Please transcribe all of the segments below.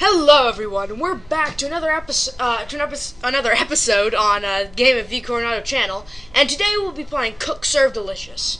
Hello, everyone. We're back to another episode, uh, to an epi- another episode on uh, Game of Vecoronado channel, and today we'll be playing Cook Serve Delicious.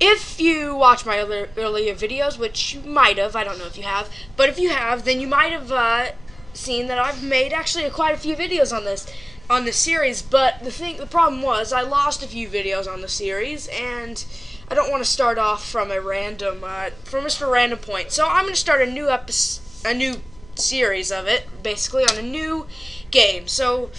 If you watch my other earlier videos, which you might have, I don't know if you have, but if you have, then you might have uh, seen that I've made actually quite a few videos on this on this series. But the thing, the problem was, I lost a few videos on the series, and I don't want to start off from a random, uh, from just a random point. So I'm going to start a new episode, a new series of it, basically on a new game. So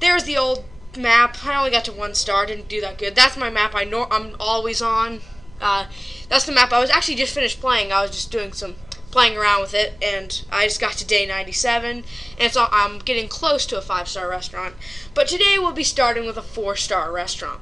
there's the old map. I only got to one star, didn't do that good. That's my map. I know I'm always on. Uh, that's the map I was actually just finished playing. I was just doing some playing around with it, and I just got to day 97, and all, I'm getting close to a five star restaurant. But today we'll be starting with a four star restaurant.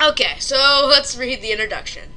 Okay, so let's read the introduction.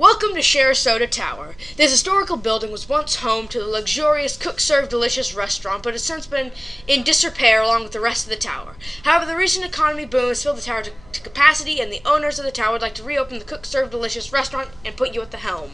Welcome to SherriSoda Tower. This historical building was once home to the luxurious Cook Serve Delicious restaurant, but has since been in disrepair along with the rest of the tower. However, the recent economy boom has filled the tower to, to capacity, and the owners of the tower would like to reopen the Cook Serve Delicious restaurant and put you at the helm.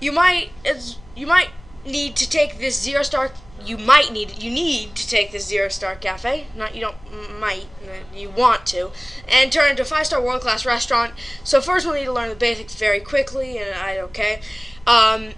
You might, as you might need to take this zero star you might need you need to take this zero star cafe. Not you don't might you want to. And turn it into a five star world class restaurant. So first we'll need to learn the basics very quickly and i okay. Um,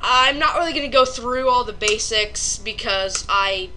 i'm not really going to go through all the basics because i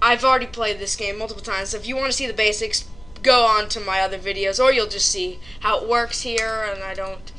i've already played this game multiple times. So if you want to see the basics go on to my other videos or you'll just see how it works here and i don't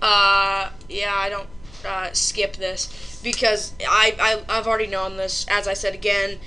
uh yeah i don't uh, skip this because I, I I've already known this. As I said again,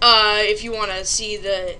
uh, if you want to see the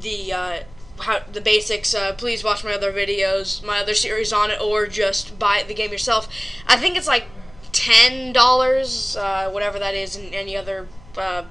the uh, how the basics, uh, please watch my other videos, my other series on it, or just buy the game yourself. I think it's like ten dollars, uh, whatever that is, in any other uh,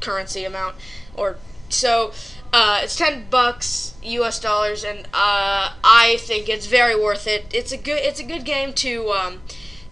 currency amount, or so. Uh, it's ten bucks U.S. dollars, and uh, I think it's very worth it. It's a good, it's a good game to um,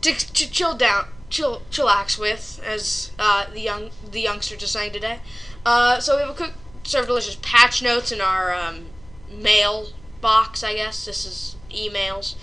to, to chill down, chill, chillax with, as uh, the young the youngsters are saying today. Uh, so we have a Cook Serve Delicious patch notes in our um, mail box. I guess this is emails,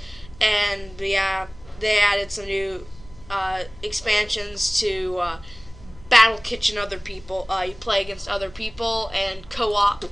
and yeah, they added some new uh, expansions to uh, Battle Kitchen. Other people, uh, you play against other people and co-op,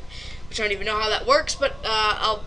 which I don't even know how that works, but uh, I'll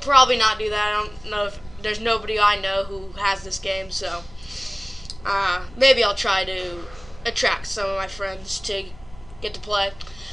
probably not do that. I don't know if there's nobody I know who has this game, so uh, maybe I'll try to attract some of my friends to get to play.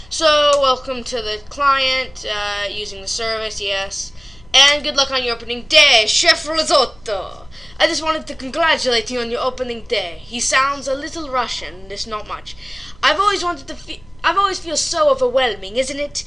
So, welcome to the client, uh, using the service, yes. And good luck on your opening day, Chef Risotto. I just wanted to congratulate you on your opening day. He sounds a little Russian, there's not much. I've always wanted to feel, I've always feel so overwhelming, isn't it?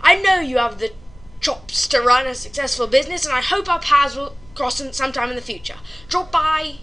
I know you have the chops to run a successful business, and I hope our paths will cross sometime in the future. Drop by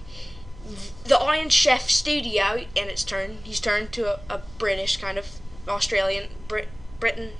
the Iron Chef studio, and it's turned. He's turned to a, a British kind of Australian Brit Britain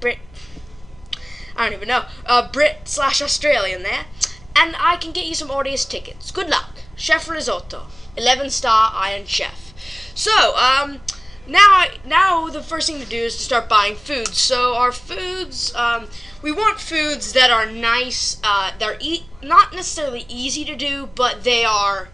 Brit. I don't even know. Uh, Brit slash Australian there, and I can get you some audience tickets. Good luck, Chef Risotto, eleven star Iron Chef. So, um, now now the first thing to do is to start buying foods. So our foods, um, we want foods that are nice. Uh, they're e- not necessarily easy to do, but they are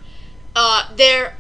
uh, they're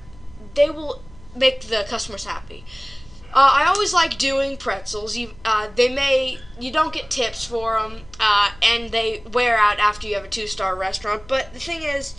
they will make the customers happy. Uh, I always like doing pretzels. You, uh, they may you don't get tips for them, uh, and they wear out after you have a two star restaurant. But the thing is,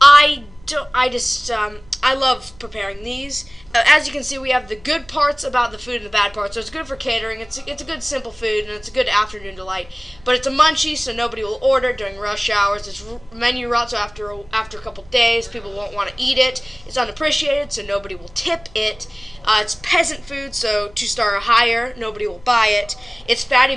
I don't. I just um, I love preparing these. Uh, as you can see, we have the good parts about the food and the bad parts. So it's good for catering. It's a, it's a good simple food and it's a good afternoon delight. But it's a munchie, so nobody will order during rush hours. It's menu rot, so after a, after a couple days, people won't want to eat it. It's unappreciated, so nobody will tip it. Uh, it's peasant food, so two star or higher, nobody will buy it. It's fatty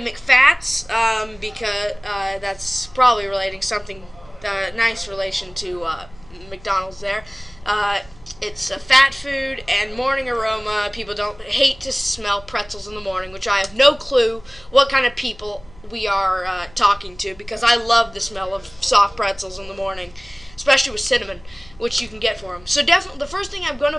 McFats um, because uh, that's probably relating something uh, nice relation to uh, McDonald's there. Uh, it's a fat food and morning aroma. People don't hate to smell pretzels in the morning, which I have no clue what kind of people we are uh, talking to because I love the smell of soft pretzels in the morning, especially with cinnamon, which you can get for them. So definitely, the first thing I'm going to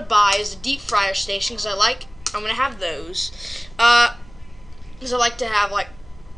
buy is a deep fryer station because I like. I'm going to have those. Uh, because I like to have like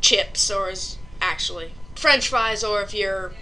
chips or as actually French fries, or if you're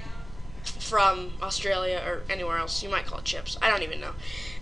from Australia or anywhere else, you might call it chips. I don't even know.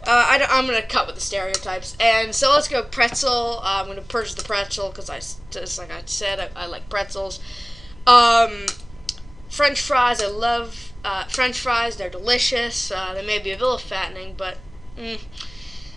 Uh, I am gonna cut with the stereotypes, and so let's go pretzel. Uh, I'm gonna purge the pretzel because I just like I said, I, I like pretzels. Um, French fries, I love uh, French fries. They're delicious. Uh, they may be a little fattening, but mm,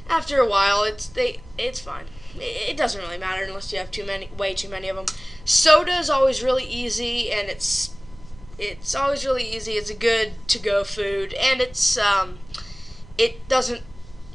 after a while, it's they it's fine. It, it doesn't really matter unless you have too many, way too many of them. Soda is always really easy, and it's it's always really easy. It's a good to-go food, and it's um, it doesn't.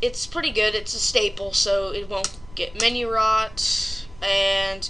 It's pretty good. It's a staple, so it won't get menu rot. And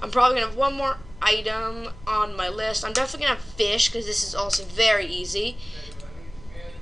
I'm probably gonna have one more item on my list. I'm definitely gonna have fish because this is also very easy.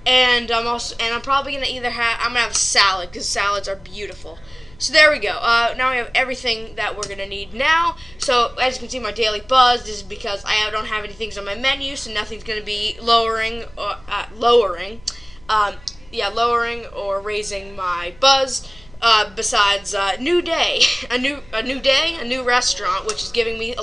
And I'm also and I'm probably gonna either have I'm gonna have salad because salads are beautiful. So there we go. Uh, now we have everything that we're gonna need now. So as you can see, my daily buzz. Is because I don't have any things on my menu, so nothing's gonna be lowering or uh, lowering. Um, yeah, lowering or raising my buzz. Uh, besides uh, new day, a new a new day, a new restaurant, which is giving me a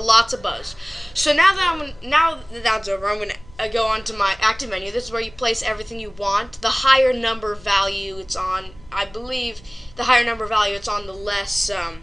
lots of buzz. So now that I'm now that that's over, I'm gonna uh, go on to my active menu. This is where you place everything you want. The higher number value it's on, I believe, the higher number value it's on, the less um,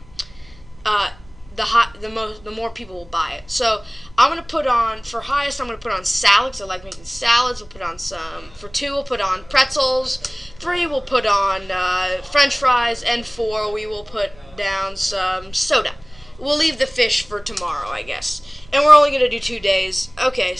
uh, the hot, the most, the more people will buy it. So I'm gonna put on for highest. I'm gonna put on salads. I like making salads. We'll put on some. For two, we'll put on pretzels. Three, we'll put on uh, French fries, and four, we will put down some soda. We'll leave the fish for tomorrow, I guess. And we're only gonna do two days. Okay,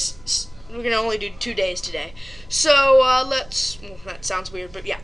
we're gonna only do two days today. So uh, let's. Well, that sounds weird, but yeah,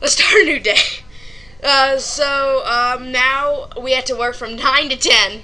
let's start a new day. Uh, so um, now we have to work from nine to ten,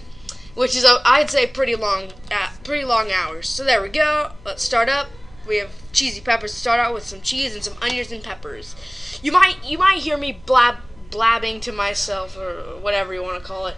which is I'd say pretty long, uh, pretty long hours. So there we go. Let's start up. We have cheesy peppers to start out with some cheese and some onions and peppers. You might you might hear me blab blabbing to myself or whatever you want to call it,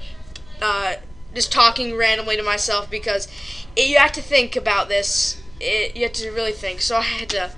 uh, just talking randomly to myself because it, you have to think about this. It, you have to really think. So I had to.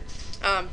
Um,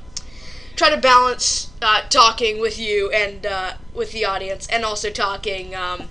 try to balance uh, talking with you and uh, with the audience, and also talking um,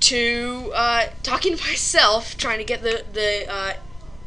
to uh, talking to myself, trying to get the the uh,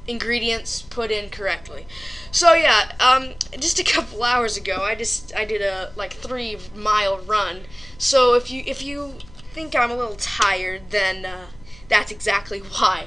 ingredients put in correctly. So yeah, um, just a couple hours ago, I just I did a like three mile run. So if you if you think I'm a little tired, then uh, that's exactly why.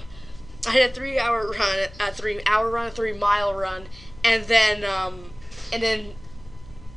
I had a three hour run, a three hour run, a three mile run, and then um, and then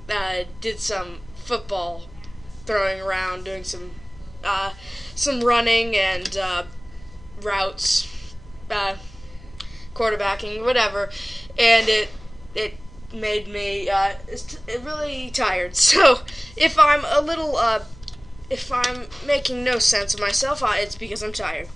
uh, did some football throwing around, doing some uh, some running and uh, routes, uh, quarterbacking, whatever, and it it made me uh, really tired. So if I'm a little uh, if I'm making no sense of myself, it's because I'm tired.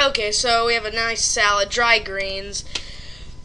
Okay, so we have a nice salad, dry greens.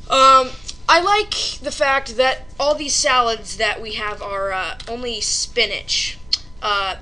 Um, I like the fact that all these salads that we have are uh, only spinach. Uh,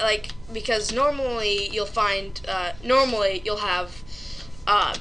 like because normally you'll find uh, normally you'll have uh,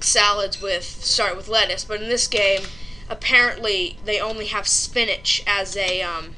salads with start with lettuce, but in this game apparently they only have spinach as a um,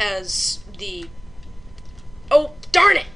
as the oh darn it!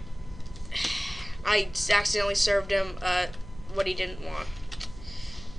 I accidentally served him uh, what he didn't want.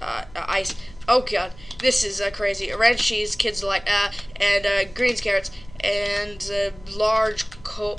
Uh, ice. Oh god, this is uh, crazy. Ranch cheese, kids like, uh, and uh, greens, carrots, and uh, large co.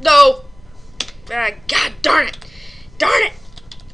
No! Uh, god darn it! Darn it!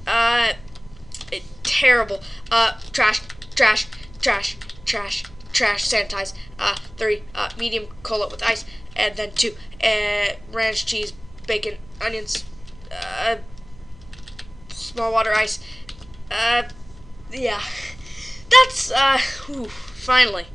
Uh, it, terrible. Uh, trash, trash, trash, trash, trash, sanitize. Uh, three, uh, medium cola with ice, and then two, uh, ranch cheese, bacon, onions, uh, small water ice. Uh, yeah that's uh, whew, finally.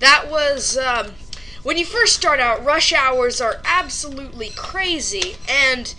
That was um, when you first start out. Rush hours are absolutely crazy, and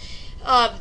um,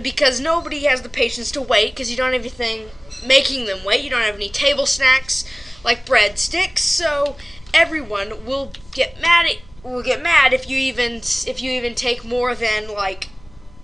because nobody has the patience to wait, because you don't have anything making them wait. You don't have any table snacks like breadsticks, so everyone will get mad at will get mad if you even if you even take more than like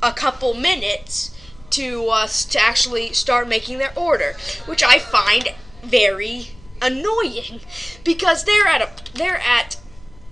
a couple minutes to us to actually start making their order, which I find very annoying because they're at a they're at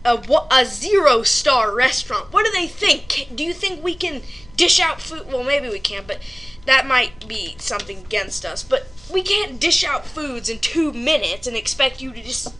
a, a zero star restaurant. What do they think? Do you think we can dish out food? Well, maybe we can, but that might be something against us. But we can't dish out foods in two minutes and expect you to just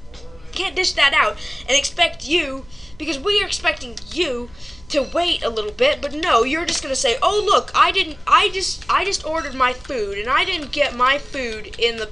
can't dish that out and expect you because we are expecting you to wait a little bit, but no, you're just gonna say, "Oh, look, I didn't. I just, I just ordered my food, and I didn't get my food in the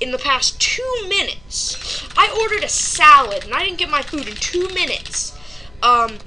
in the past two minutes. I ordered a salad, and I didn't get my food in two minutes. Um,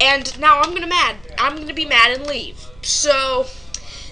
and now I'm gonna mad. I'm gonna be mad and leave. So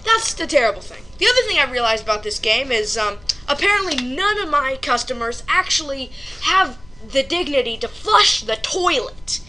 that's the terrible thing. The other thing I realized about this game is um, apparently none of my customers actually have the dignity to flush the toilet.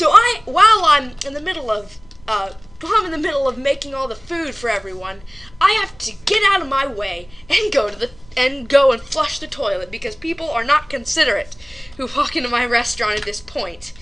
So I, while I'm in the middle of, uh, I'm in the middle of making all the food for everyone, I have to get out of my way and go to the and go and flush the toilet because people are not considerate who walk into my restaurant at this point.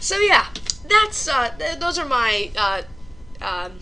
So yeah, that's uh, th- those are my uh, um,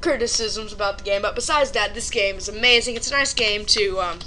criticisms about the game. But besides that, this game is amazing. It's a nice game to um,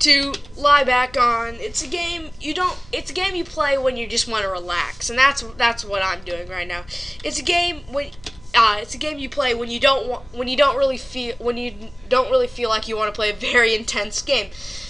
to lie back on. It's a game you don't. It's a game you play when you just want to relax, and that's that's what I'm doing right now. It's a game when. Uh, it's a game you play when you don't want, when you don't really feel when you don't really feel like you want to play a very intense game.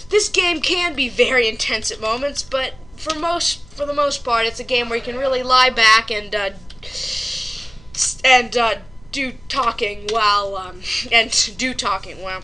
This game can be very intense at moments, but for most for the most part, it's a game where you can really lie back and uh, and uh, do talking while um, and do talking while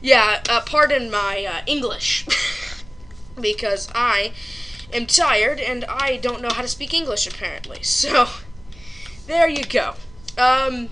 yeah, uh, pardon my uh, English because I am tired and I don't know how to speak English apparently. So there you go. Um,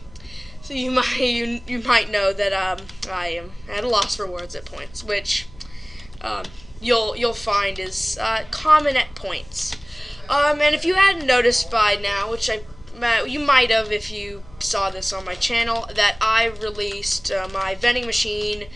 so you might you, you might know that um, I am at a loss for words at points, which um, you'll you'll find is uh, common at points. Um, and if you hadn't noticed by now, which I you might have if you saw this on my channel, that I released uh, my vending machine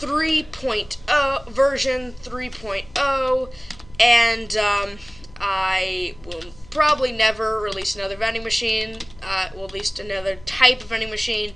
3.0 version 3.0, and um, I will probably never release another vending machine, uh, well, at least another type of vending machine.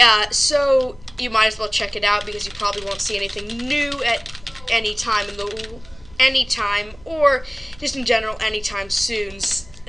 Uh, so you might as well check it out because you probably won't see anything new at any time in the any time or just in general anytime soon.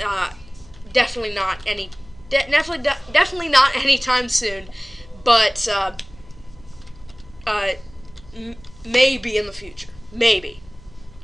Uh, definitely not any. De- definitely, de- definitely not anytime soon. But uh, uh, m- maybe in the future. Maybe.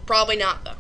Probably not though.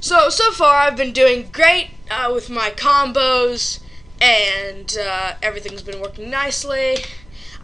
So so far I've been doing great uh, with my combos, and uh, everything's been working nicely.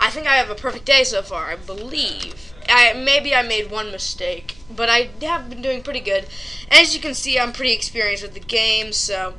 I think I have a perfect day so far. I believe. I maybe I made one mistake, but I have been doing pretty good. As you can see, I'm pretty experienced with the game, so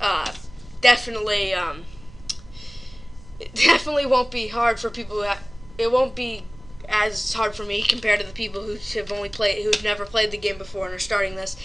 uh, definitely um, it definitely won't be hard for people. Who ha- it won't be as hard for me compared to the people who have only played who've never played the game before and are starting this.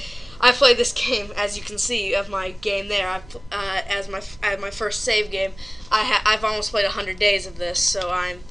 I played this game, as you can see, of my game there. I uh, as my as my first save game. I ha- I've almost played hundred days of this, so I'm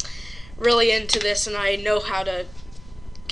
really into this, and I know how to.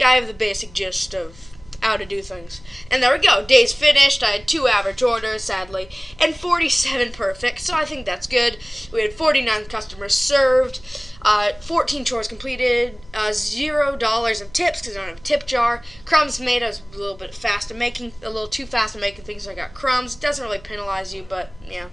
I have the basic gist of how to do things. And there we go. Day's finished. I had two average orders, sadly, and 47 perfect. So I think that's good. We had 49 customers served. Uh, 14 chores completed, uh, zero dollars of tips because I don't have a tip jar. Crumbs made. Was a little bit fast at making, a little too fast at making things. So I got crumbs. Doesn't really penalize you, but yeah.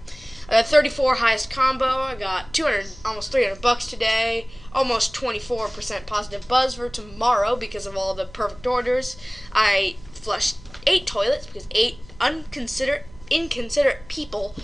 I got 34 highest combo. I got 200, almost 300 bucks today. Almost 24% positive buzz for tomorrow because of all the perfect orders. I flushed eight toilets because eight unconsiderate, inconsiderate people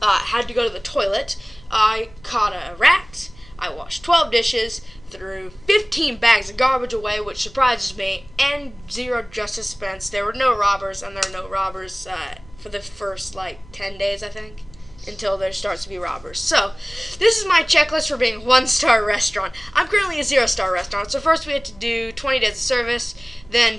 uh, had to go to the toilet. I caught a rat. I washed 12 dishes, threw 15 bags of garbage away, which surprises me, and zero justice suspense. There were no robbers, and there are no robbers uh, for the first like 10 days, I think, until there starts to be robbers. So, this is my checklist for being one star restaurant. I'm currently a zero star restaurant, so first we had to do 20 days of service, then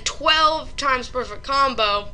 12 times perfect combo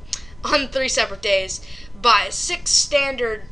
on three separate days, buy six standard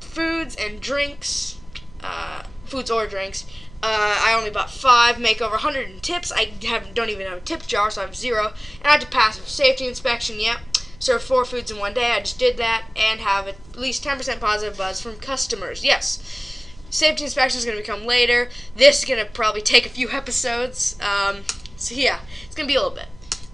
foods and drinks, uh, foods or drinks. Uh, I only bought five, make over 100 in tips. I have, don't even have a tip jar, so I have zero. And I had to pass a safety inspection, yep. Serve four foods in one day, I just did that. And have at least 10% positive buzz from customers, yes. Safety inspection is going to become later. This is going to probably take a few episodes. Um, so yeah, it's going to be a little bit.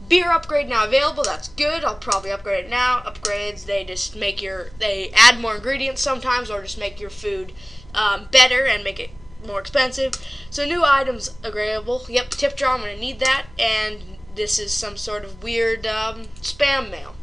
Beer upgrade now available. That's good. I'll probably upgrade it now. Upgrades they just make your they add more ingredients sometimes, or just make your food um, better and make it more expensive. So new items agreeable. Yep, tip jar. I'm gonna need that, and this is some sort of weird um, spam mail.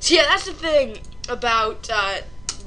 So yeah, that's the thing about uh,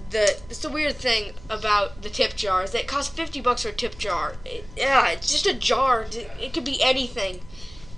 the. It's the weird thing about the tip jar is that it costs fifty bucks for a tip jar. It, yeah, it's just a jar. It could be anything,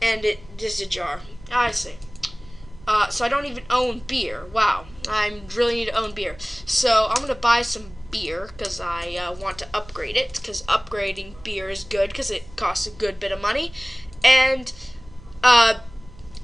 and it just a jar. I see. Uh, so I don't even own beer. Wow, I really need to own beer. So I'm gonna buy some beer because I uh, want to upgrade it because upgrading beer is good because it costs a good bit of money, and uh,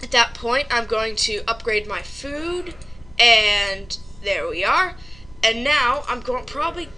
at that point I'm going to upgrade my food, and there we are. And now I'm going probably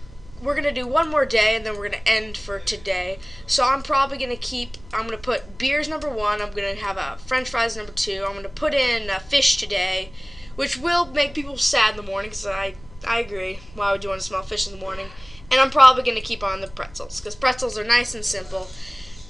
we're gonna do one more day and then we're gonna end for today. So I'm probably gonna keep. I'm gonna put beers number one. I'm gonna have a French fries number two. I'm gonna put in a fish today, which will make people sad in the morning because I I agree. Why would you want to smell fish in the morning? And I'm probably gonna keep on the pretzels because pretzels are nice and simple,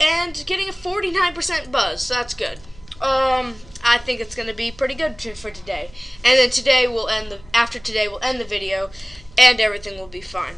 and getting a 49% buzz. So that's good. Um, I think it's gonna be pretty good for today. And then today we'll end the after today we'll end the video, and everything will be fine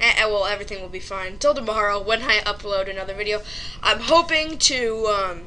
and, well, everything will be fine until tomorrow when I upload another video. I'm hoping to, um,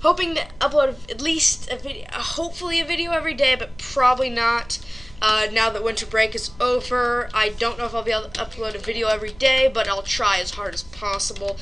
hoping to upload at least a video, hopefully a video every day, but probably not. Uh, now that winter break is over, I don't know if I'll be able to upload a video every day, but I'll try as hard as possible.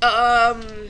Um,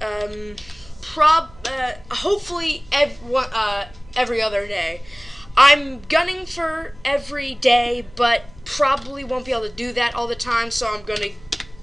um, prob, uh, hopefully every, uh, every other day. I'm gunning for every day, but probably won't be able to do that all the time, so I'm to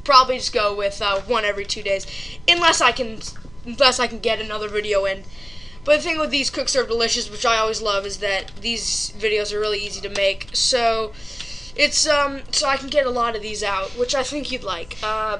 probably just go with uh, one every two days, unless I can, unless I can get another video in. But the thing with these Cook Serve Delicious, which I always love, is that these videos are really easy to make. So it's um so I can get a lot of these out, which I think you'd like. Uh,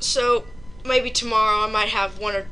so maybe tomorrow I might have one or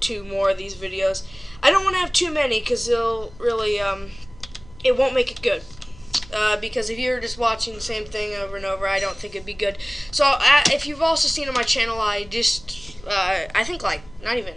two more of these videos. I don't want to have too many because it'll really um it won't make it good. Uh, because if you're just watching the same thing over and over, I don't think it'd be good. So uh, if you've also seen on my channel, I just, uh, I think like, not even,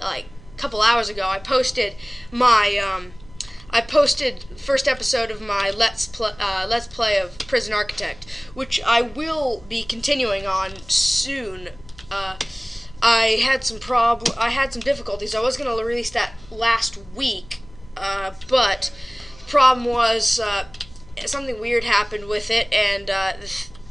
like, a couple hours ago, I posted my, um, I posted first episode of my Let's Play, uh, Let's Play of Prison Architect, which I will be continuing on soon. Uh, I had some prob, I had some difficulties. I was gonna release that last week, uh, but the problem was uh, something weird happened with it, and uh,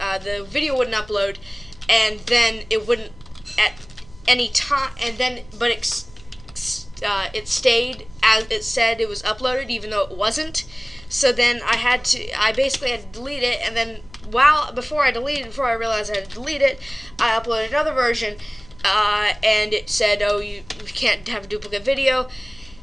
uh, the video wouldn't upload, and then it wouldn't at any time, and then but it, uh, it stayed as it said it was uploaded, even though it wasn't. So then I had to, I basically had to delete it, and then while before I deleted, before I realized I had to delete it, I uploaded another version, uh, and it said, "Oh, you, you can't have a duplicate video."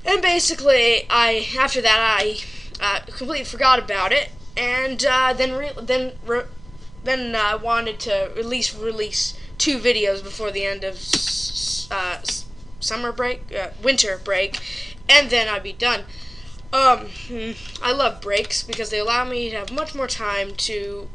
And basically, I after that I uh, completely forgot about it, and uh, then re- then re- then I uh, wanted to at least release two videos before the end of s- uh, summer break, uh, winter break, and then I'd be done. Um, hmm, I love breaks because they allow me to have much more time to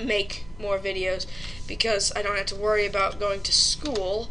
make more videos because I don't have to worry about going to school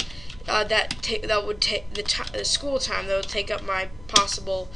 uh, that ta- that would take the, t- the school time that would take up my possible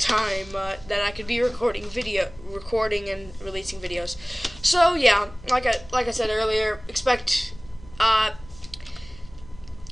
time uh, that I could be recording video, recording and releasing videos. So yeah, like I like I said earlier, expect uh,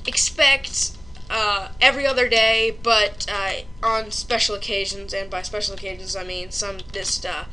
expect uh, every other day, but uh, on special occasions, and by special occasions I mean some just uh,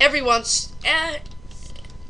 every once. Eh,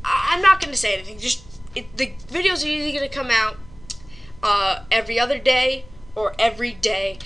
I'm not gonna say anything. Just it, the videos are usually gonna come out uh, every other day or every day.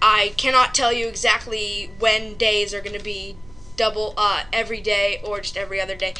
I cannot tell you exactly when days are going to be double uh, every day or just every other day.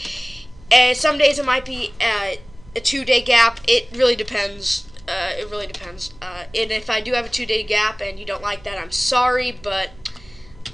And some days it might be uh, a two day gap. It really depends. Uh, it really depends. Uh, and if I do have a two day gap and you don't like that, I'm sorry, but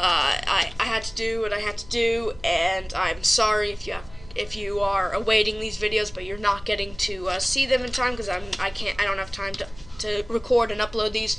uh, I, I had to do what I had to do, and I'm sorry if you have if you are awaiting these videos but you're not getting to uh, see them in time because I'm I can't I don't have time to to record and upload these.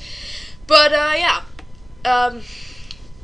But yeah, um,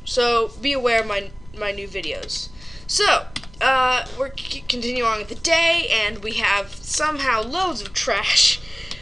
so be aware of my my new videos. So uh, we're continuing on with the day, and we have somehow loads of trash.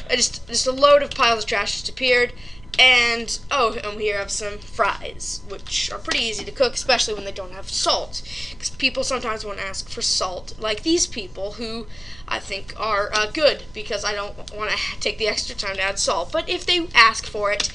just just a load of piles of trash just appeared. And, oh, and we have some fries, which are pretty easy to cook, especially when they don't have salt. Because people sometimes won't ask for salt, like these people who I think are uh, good, because I don't want to take the extra time to add salt. But if they ask for it,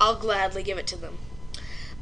I'll gladly give it to them.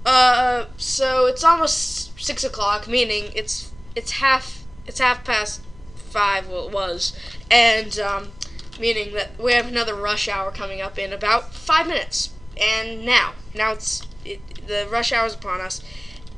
Uh, so it's almost six o'clock, meaning it's it's half it's half past five. Well, it was, and um, meaning that we have another rush hour coming up in about five minutes. And now, now it's it, the rush hour is upon us,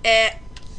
and,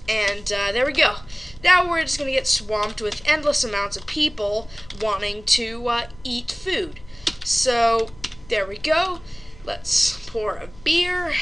and uh, there we go. Now we're just gonna get swamped with endless amounts of people wanting to uh, eat food. So there we go. Let's pour a beer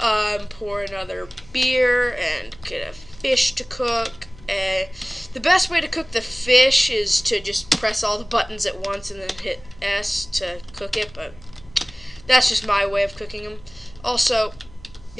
um, pour another beer and get a fish to cook. Uh, the best way to cook the fish is to just press all the buttons at once and then hit S to cook it, but that's just my way of cooking them. Also,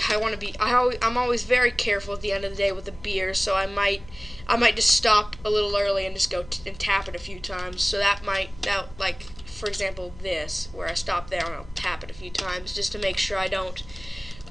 I want to be I always, I'm always very careful at the end of the day with the beer, so I might I might just stop a little early and just go and tap it a few times. So that might that like for example this where I stop there and I'll tap it a few times just to make sure I don't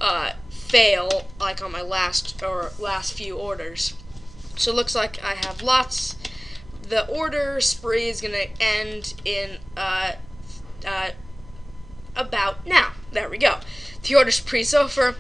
uh, fail like on my last or last few orders. So it looks like I have lots. The order spree is gonna end in uh, uh, about now. There we go. The order spree's over,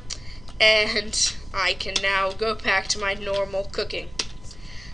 and I can now go back to my normal cooking.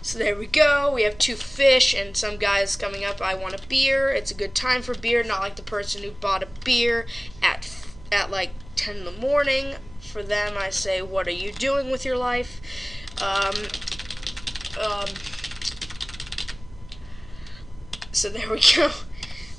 So there we go. We have two fish and some guys coming up. I want a beer. It's a good time for beer, not like the person who bought a beer at at like 10 in the morning. For them, I say, what are you doing with your life? Um, um, so there we go.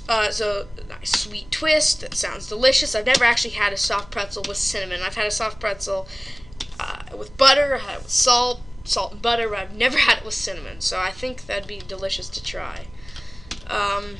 Uh, so nice sweet twist. That sounds delicious. I've never actually had a soft pretzel with cinnamon. I've had a soft pretzel uh, with butter. I had it with salt, salt and butter, but I've never had it with cinnamon. So I think that'd be delicious to try. Um,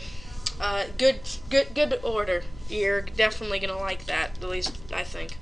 uh, good, good, good order. You're definitely gonna like that. At least I think.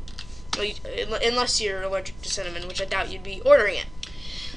Unless you're allergic to cinnamon, which I doubt you'd be ordering it.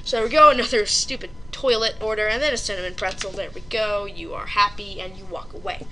So there we go. Another stupid toilet order, and then a cinnamon pretzel. There we go. You are happy, and you walk away.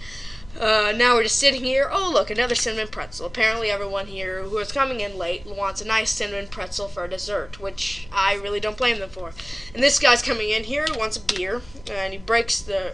Uh, now we're just sitting here. Oh, look, another cinnamon pretzel. Apparently, everyone here who is coming in late wants a nice cinnamon pretzel for dessert, which I really don't blame them for. And this guy's coming in here, wants a beer, and he breaks the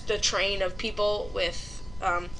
the train of people with um,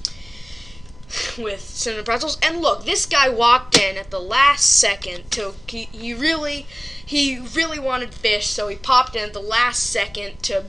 with cinnamon pretzels. And look, this guy walked in at the last second to he, he really he really wanted fish, so he popped in at the last second to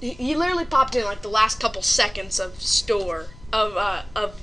he literally popped in like the last couple seconds of store of uh, of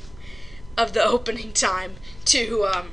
of the opening time to um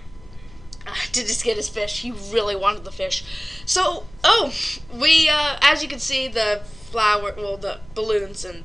uh, to just get his fish. He really wanted the fish. So, oh, we uh, as you can see the flower, well, the balloons and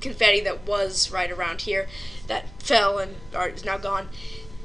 confetti that was right around here that fell and is now gone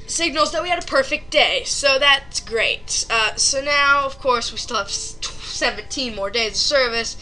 signals that we had a perfect day. So that's great. Uh, so now, of course, we still have 17 more days of service.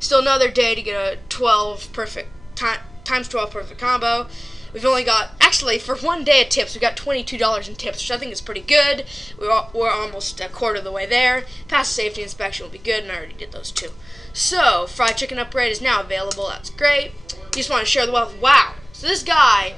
Still another day to get a 12 perfect times 12 perfect combo. We've only got, actually, for one day of tips, we got $22 in tips, which I think is pretty good. We're, we're almost a quarter of the way there. Pass safety inspection will be good, and I already did those two. So, fried chicken upgrade is now available. That's great. You just want to share the wealth. Wow. So this guy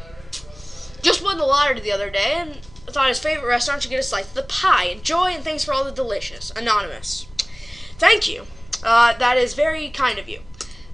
just won the lottery the other day and thought his favorite restaurant should get a slice of the pie. Enjoy and thanks for all the delicious. Anonymous. Thank you. Uh, that is very kind of you.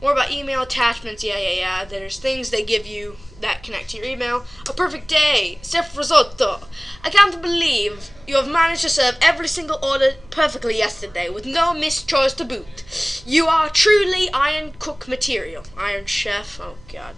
More about email attachments. Yeah, yeah, yeah. There's things they give you that connect to your email. A perfect day. Chef Risotto. I can't believe you have managed to serve every single order perfectly yesterday with no missed chores to boot. You are truly Iron Cook material. Iron Chef. Oh, God.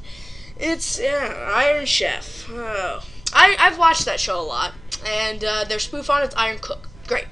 It's, yeah, Iron Chef. Oh. I, I've watched that show a lot, and uh, their spoof on it's Iron Cook. Great.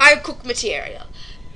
Iron Cook material.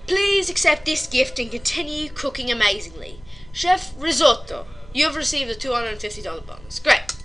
Please accept this gift and continue cooking amazingly. Chef Risotto, you have received a $250 bonus. Great.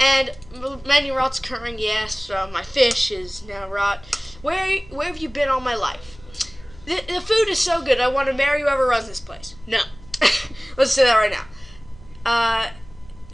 And menu rot's occurring, yes. Uh, my fish is now rot. Where, where have you been all my life? The, the food is so good, I want to marry whoever runs this place. No. Let's say that right now. Uh,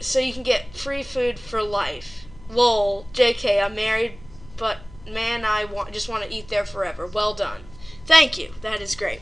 so you can get free food for life. Lol, JK, I'm married, but man, I want just want to eat there forever. Well done. Thank you. That is great.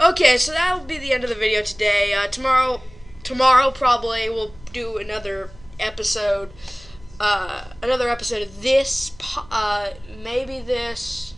Okay, so that will be the end of the video today. Uh, tomorrow, tomorrow probably we'll do another episode. Uh, another episode of this. Uh, maybe this.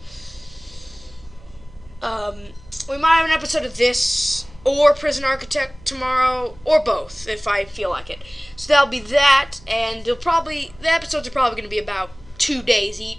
Um, we might have an episode of this or Prison Architect tomorrow, or both if I feel like it. So that'll be that, and it'll probably the episodes are probably going to be about two days each,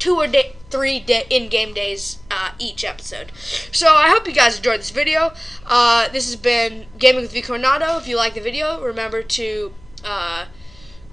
two or day, three day, in-game days uh, each episode. So I hope you guys enjoyed this video. Uh, this has been Gaming with Vecoronado. If you like the video, remember to uh,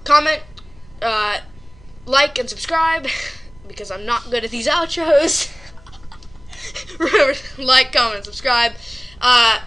comment, uh, like, and subscribe because I'm not good at these outros. remember like, comment, subscribe, uh,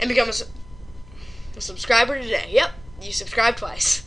and become a, a subscriber today. Yep, you subscribe twice.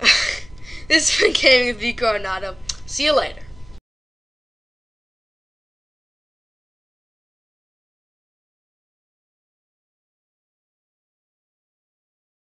this has been Gaming with Vecoronado. See you later.